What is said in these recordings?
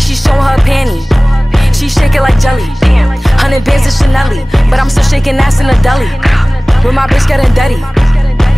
and she showing her panty. She shaking like jelly. Hundred bands of Chanel, but I'm still shaking ass in a deli. With my bitch getting dirty.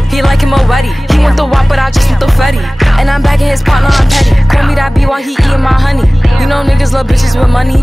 He like him already. He want the wop, but I just want the fetty. And I'm back in his partner, I'm petty. Call me that B while he eating my honey. You know niggas love bitches with money.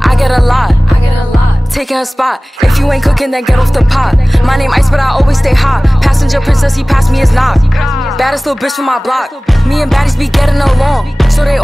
I get a lot. I get a lot. Taking a spot. If you ain't cooking, then get off the pot. My name Ice, but I always stay hot. Passenger princess, he passed me his Glock. Baddest little bitch from my block. Me and baddies be getting along, so they.